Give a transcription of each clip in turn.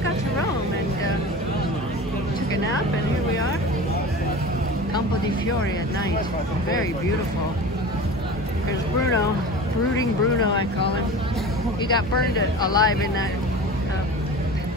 just got to Rome and uh, took a nap and here we are. Campo dei Fiori at night. Very beautiful. There's Bruno, brooding Bruno I call him. He got burned alive in that uh,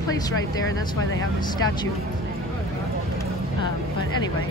place right there and that's why they have this statue. Um, but anyway,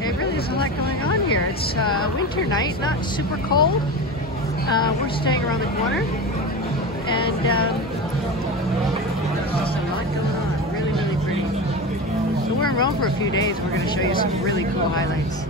it really is a lot going on here. It's uh, winter night, not super cold. Uh, we're staying around the corner for a few days. We're going to show you some really cool highlights.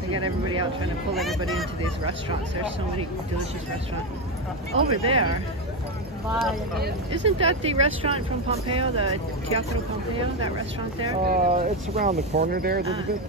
They got everybody out trying to pull everybody into these restaurants. There's so many delicious restaurants. Over there, isn't that the restaurant from Pompeo, the Teatro Pompeo, that restaurant there? Uh, it's around the corner there a little Ah. bit.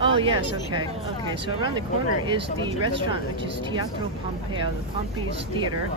Oh yes, okay, okay. So around the corner is the restaurant, which is Teatro Pompeo, the Pompey's Theater,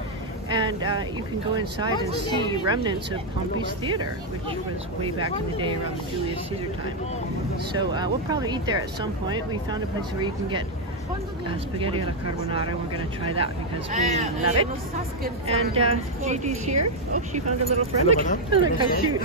and uh, you can go inside and see remnants of Pompey's Theater, which was way back in the day around the Julius Caesar time. So uh, we'll probably eat there at some point. We found a place where you can get uh, spaghetti alla carbonara. We're gonna try that because we love it. And uh, Gigi's here. Oh, she found a little friend. Look, look how cute.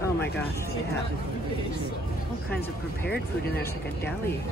Oh my gosh, all kinds of prepared food in there. It's like a deli.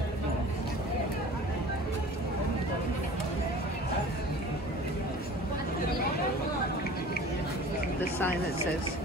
The sign that says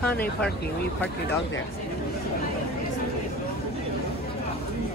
Cane parking, you park your dog there.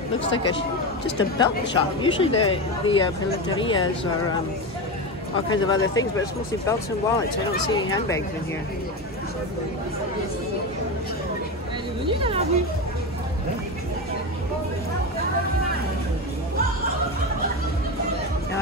Looks like a just a belt shop. Usually the the uh, are um, all kinds of other things, but it's mostly belts and wallets. I don't see any handbags in here.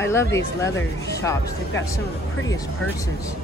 I love these leather shops. They've got some of the prettiest purses.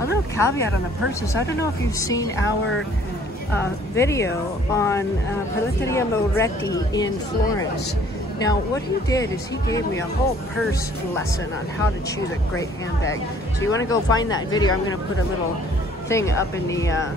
A little caveat on the purses. I don't know if you've seen our uh, video on uh, Pelletteria Moretti in Florence. Now what he did is he gave me a whole purse lesson on how to choose a great handbag. So you want to go find that video. I'm going to put a little thing up in the uh,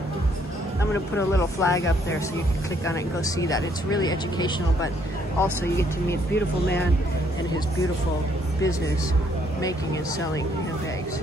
I'm going to put a little flag up there so you can click on it and go see that. It's really educational, but also you get to meet a beautiful man and his beautiful business making and selling handbags.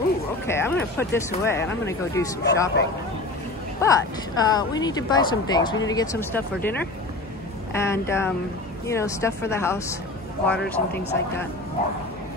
Ooh, okay, I'm to put this away and I'm to go do some shopping. But uh, we need to buy some things. We need to get some stuff for dinner and, um, you know, stuff for the house, waters and things like that.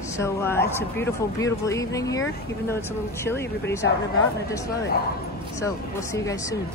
So uh, it's a beautiful, beautiful evening here. Even though it's a little chilly, everybody's out and about and I just love it. So we'll see you guys soon.